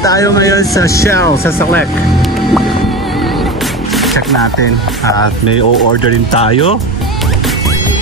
tayo ngayon sa Shell, sa Select. Check natin. At may o-order din tayo.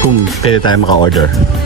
Kung pwede tayo maka-order.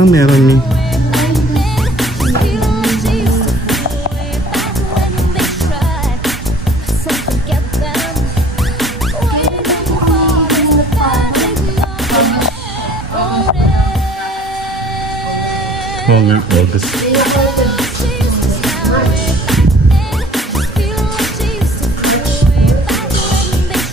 Anong meron ni? Moment August.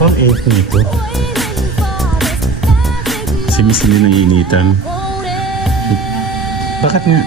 Ang 8 nito. Si Miss hindi nangingitan. Bakit nga?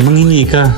Mangingi ka.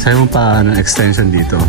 Sa'yo mo pa ng extension dito.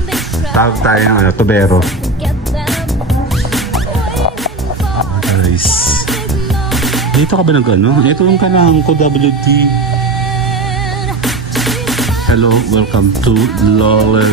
Tawag tayo ng ano, tubero. Guys. Dito ka ba nag ano? Ito yung kanang ko WD. Hello, welcome to Lole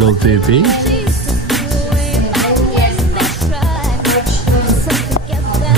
Love TV.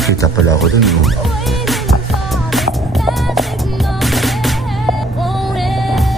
Kita pala ako dun.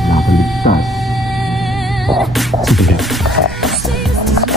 Nakaligtas. Sige.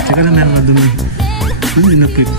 Teka na meron na dumi. Ano yung napit?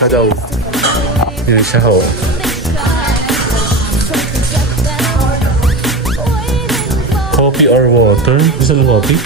Ka daw. Yan siya ho. Coffee or water? Gusto mo coffee?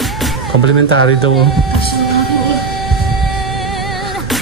Complimentary daw. oh.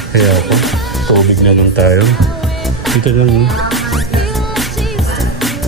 Kaya ako, tubig na lang tayo. Dito lang.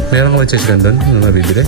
Meron ka gun doon? Ano nabibili?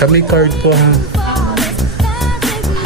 Kami card po ha.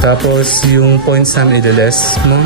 Tapos yung points namin ilaless mo.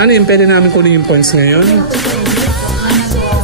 Ano yung pwede namin kunin yung points ngayon?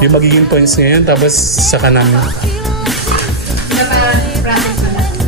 Yung magiging points ngayon, tapos saka namin.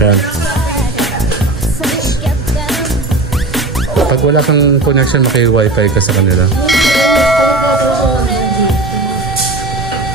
Yan. Pag wala kang connection, maki-wifi ka sa kanila.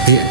Eh,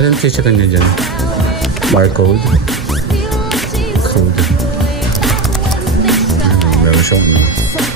Alam, check niya dyan. Barcode. Code. Meron siyang ano. Peace!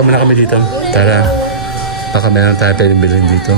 Punta muna kami dito. Tara. Baka meron tayo pwedeng bilhin dito.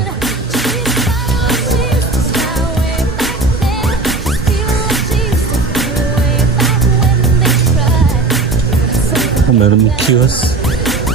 Oh, meron kiosk.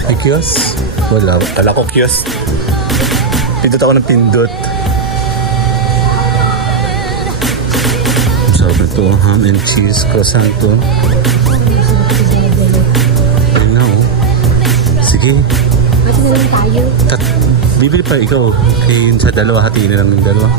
May kiosk? Wala. Kala ko kiosk. Pindot ako ng pindot. Sarap ito. Ham and cheese croissant to. Sige. Mati na lang tayo. Tat bibili pa ikaw. Kaya sa dalawa, hatiin na lang yung dalawa.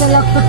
Dalawa.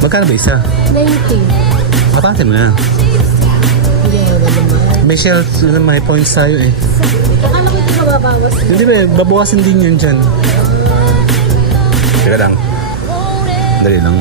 Magkano ba isa? 90. Kapate mo na. May shell, may points tayo eh. Akala ko ito mababawas. Hindi ba, babawasan din yun dyan. Teka lang. Dali lang.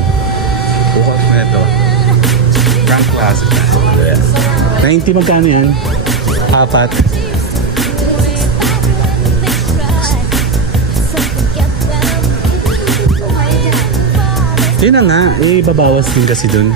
Buka mo ito. Frank Classic na. 90 magkano yan? Apat. Yun na nga, eh, babawas din kasi dun.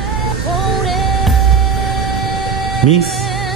Miss,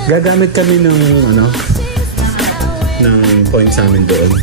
gagamit kami ng, ano, ng points namin doon.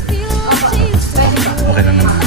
Okay lang naman.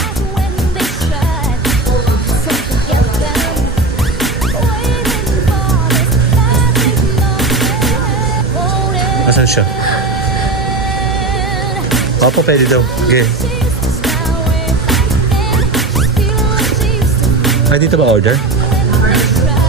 Asan siya? Opo, pwede daw. Okay. Ay, dito ba order?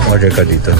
Order ka dito.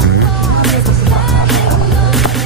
Hmm.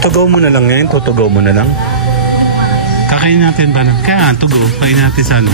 Tugaw mo na lang ngayon? Tutugaw mo na lang? Kakain natin ba na? Kaya nga, tugaw. Kain natin sa ano?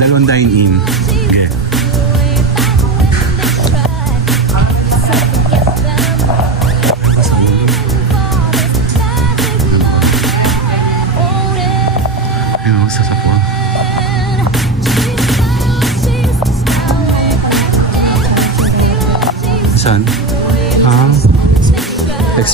Dalawang dine-in.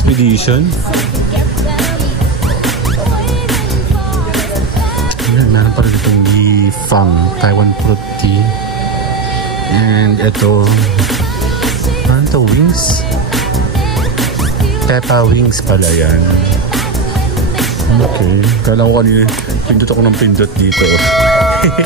Expedition? Ayan, meron pa rin itong Yifang Taiwan Fruit Tea. And ito, ano to, wings? Peppa wings pala yan. Okay. Kala ko kanina, pindot ako ng pindot dito.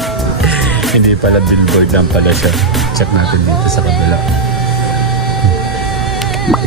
Hindi pala billboard lang pala siya. Check natin dito sa kabila.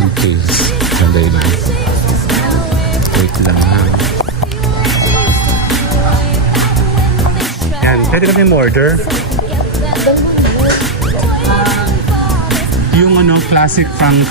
In case. Sandali lang. Wait lang ha. Yan, pwede kami order. Yung ano, classic frank.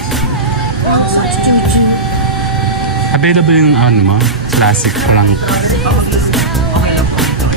Available yung ano mo? Classic frank.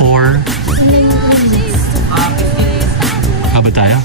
Or Aba tayo?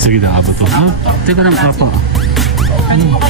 Sige na, aba to. Ah, teka lang, papa. Ano?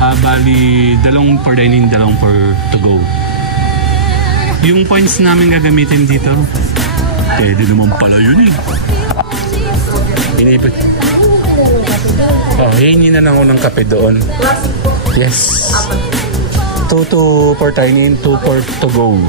Ah, bali, dalawang per dining, dalawang per to go. Yung points namin gagamitin dito, pwede naman pala yun eh. Inipit. Oh, hingi na lang ako ng kape doon. Yes. Two to per dining, two per to go.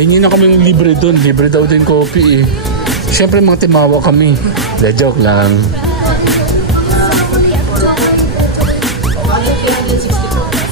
Hingi na kami libre doon. Libre daw din kopi eh. Siyempre mga timawa kami. De joke lang.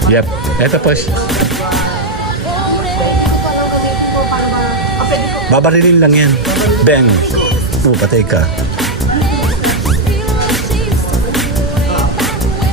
Yep. Eto po. Babarilin lang yan. Bang. Oh, patay ka.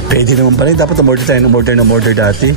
Pwede naman pala. Dapat umorder tayo. Umorder na umorder dati.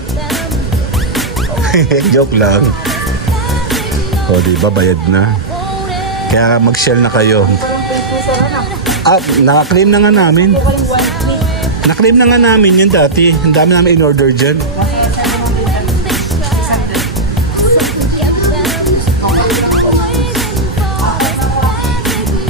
Joke lang. O, di ba? Bayad na. Kaya mag-shell na kayo. Ah, naka-claim na nga namin. Na-claim na nga namin yun dati. Ang dami namin in-order dyan.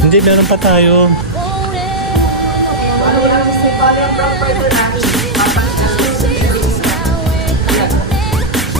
Hindi, meron pa tayo.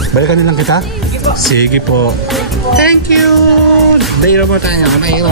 Balikan nilang kita? Sige po. Thank you! Later mo tayo. Later.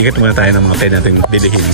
Ikat muna tayo ng mga tayo natin bilihin.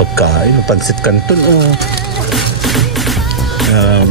Pagkain, pansit kanton, oh. Um,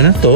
ano to?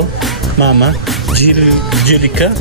Mama? Jil Jilica?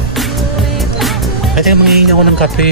Ay, teka, mangingin ako ng kape.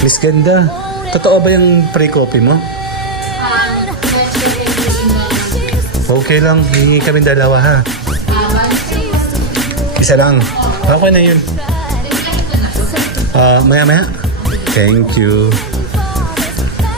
Miss Ganda, totoo ba yung pre-coffee mo? Okay lang, hihingi kami dalawa ha. Isa lang. Okay na yun. Ah, maya maya. Thank you.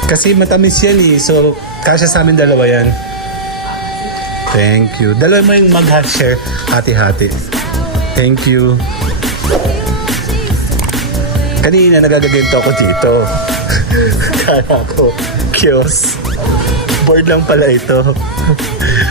Kasi matamis yan eh. So, kasya sa amin dalawa yan. Thank you. Dalawa mo yung mag-hot share. Hati-hati. Thank you. Kanina nagagaganto ako dito. Kala ko, kiosk. Board lang pala ito.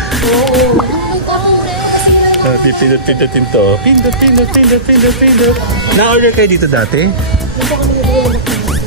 Ah, pindot-pindotin to. Pindot, pindot, pindot, pindot, pindot. Na-order kayo dito dati?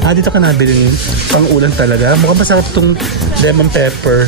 Ah, dito ka nabili ng pang-ulan talaga. Mukhang masarap tong lemon pepper.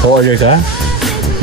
O-order ka?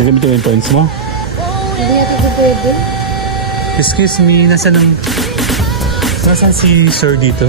Gagamit mo yung points mo? Hindi natin ito pwede. Excuse me, nasa nang... Nasaan si sir dito?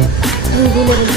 Hindi na rin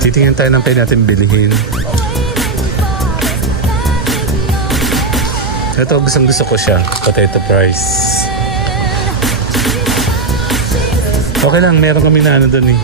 Titingnan tayo ng pwede natin bilihin. Ito, gustong gusto ko siya. Potato fries. Okay lang, meron kami na ano doon eh.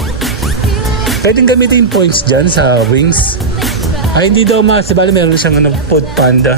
Pwedeng gamitin points dyan sa wings. Ay, hindi daw mas. Bali, meron siyang ano, food panda.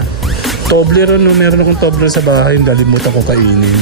Toblerone, no? Meron akong Toblerone sa bahay. Nalimutan ko kainin.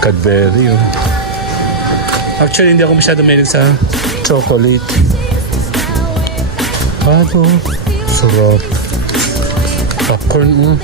Cadbury, oh. Actually, hindi ako masyado mahilig sa chocolate. Ano? Sarap. Popcorn, mm.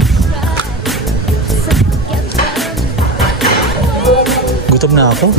Gutom na ako.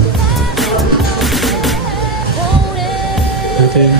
Natin.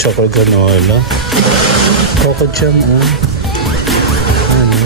Chocolate granola. Coco jam, ah. Ano?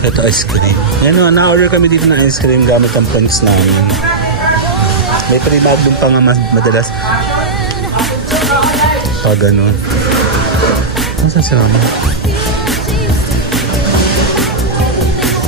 Ito ice cream. Yan o, na-order kami dito ng ice cream gamit ang points namin. May pre-bag doon pa nga mas- madalas. Pag ganun. Nasaan si Rama?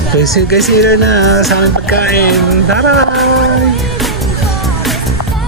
Guys, guys, here na sa aming pagkain. Taray!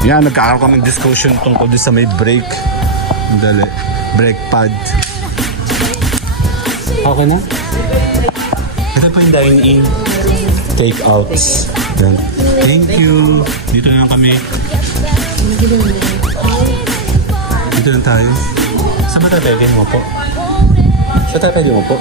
Yan, nagkakaroon kami ng discussion tungkol doon sa may break. Dali. Break pad. Okay na? Ito po yung dine-in. Take-outs. Yan. Thank you. Dito na lang kami. Dito lang tayo. Saan ba tayo pwede mo po? Saan tayo pwede mo po?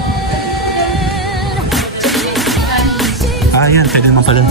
Ah, yan. Pwede naman pala.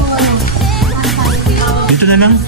Dito na lang.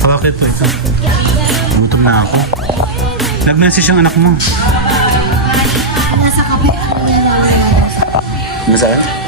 Bakit po ito? Gutom na ako. Nag-message yung anak mo. Nasa kape. Masaya?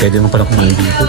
Pwede mo pala kumain dito.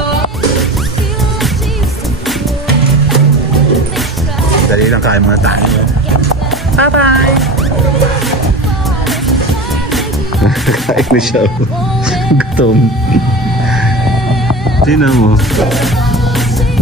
Dali lang kain muna tayo. Bye-bye! kain na siya. Gutom. Tingnan mo.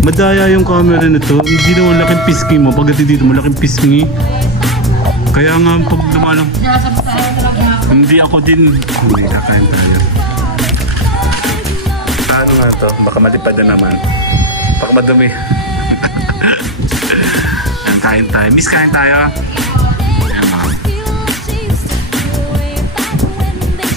Madaya yung camera nito. Hindi naman laking pisngi mo. Pagdating dito, malaking pisngi. Kaya nga, pag lumalang... Hindi ako din. Hindi, kakain tayo. Nga to? Baka malipad na naman. Baka madumi. Yan, kain tayo. Miss, kain tayo.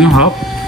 Ang hap.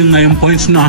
Saka pa yung points na.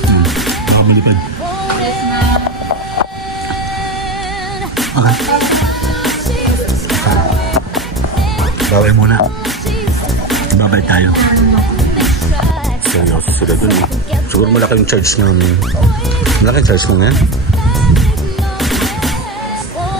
Hmm. Baka malipad. Okay. Bawal muna. Babay tayo. Seryoso sila dun. eh. Siguro malaki yung charge namin. Malaki yung charge mo nga.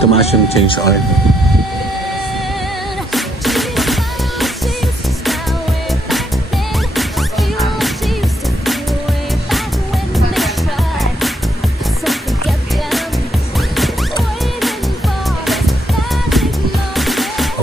Tumaas yung change oil.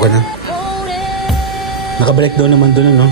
Okay na. Nakabalik daw naman dun, no?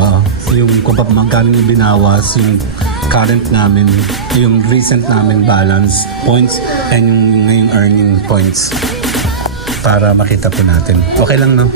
Oo. yung kung pa magkano yung binawas, yung current namin, yung recent namin balance points, and yung ngayong earning points para makita po natin. Okay lang, no?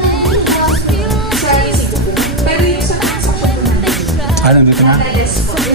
Natin, Alam mo ito na?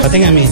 Pati nga, Mi.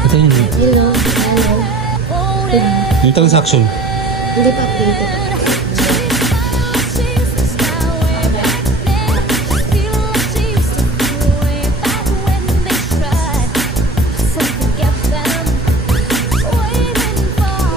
Pati nga, Mi. Hello. Hello. Yung transaction. Hindi pa updated.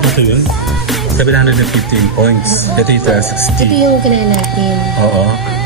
Ito yun? 750. 315 points. Ito yung Ito 360. yung kinain natin. Oo.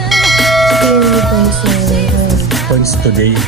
Points na yun. Points today. Na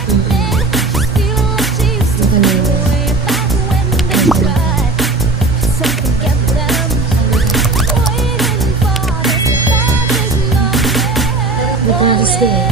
eh.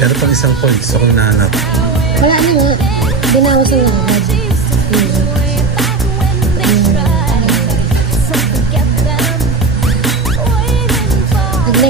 Meron pang isang points akong nahanap. Wala na nga. Binawas na nga.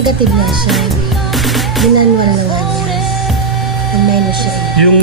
Nag-negative na siya. Binanwal na niya. Nag-minus siya. Yung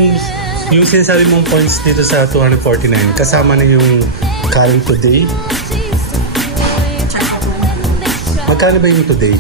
yung sinasabi mong points dito sa 249, kasama na yung current today. Magkano ba yung today?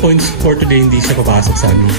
Points for today hindi siya papasok sa rin po.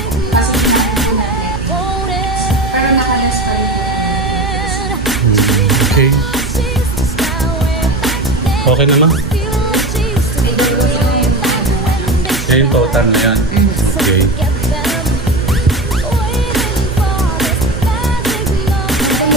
Okay. Okay naman. Yan yung total na yan. Okay.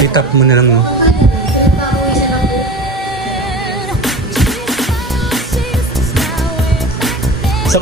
Titap mo na lang, no?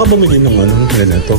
Saka bumili ng ano, ganito.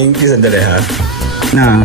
Thank you, sandali ha. Na,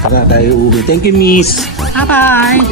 para tayo uuwi. Thank you, miss. Bye-bye.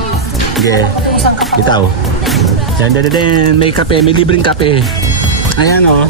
Sige. Itaw. Dan, dan, dan. May kape, may libreng kape. Ayan, oh.